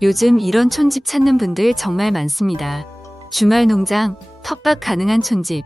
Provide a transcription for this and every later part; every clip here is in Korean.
요즘 이런 촌집 찾는 분들 정말 많습니다. 주말 농장, 텃밭 가능한 촌집.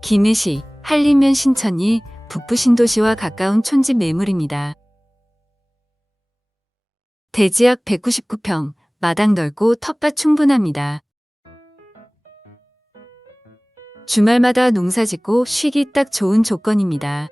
김해시, 한림면 신천이 북부 신도시와 가까운 촌집 매물입니다. 대지약 199평, 마당 넓고 텃밭 충분합니다. 주말마다 농사 짓고 쉬기 딱 좋은 조건입니다.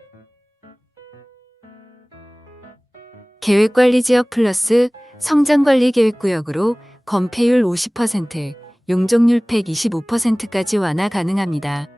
계획관리지역 플러스 성장관리계획구역으로 건폐율 50%, 용적률 125%까지 완화 가능합니다.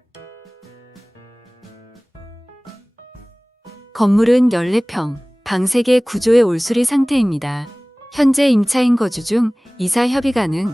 건물은 14평, 방 3개 구조의 올수리 상태입니다. 현재 임차인 거주 중 이사 협의 가능.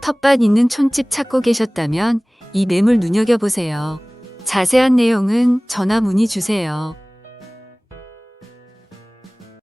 텃밭 있는 촌집 찾고 계셨다면 이 매물 눈여겨보세요. 자세한 내용은 전화 문의 주세요.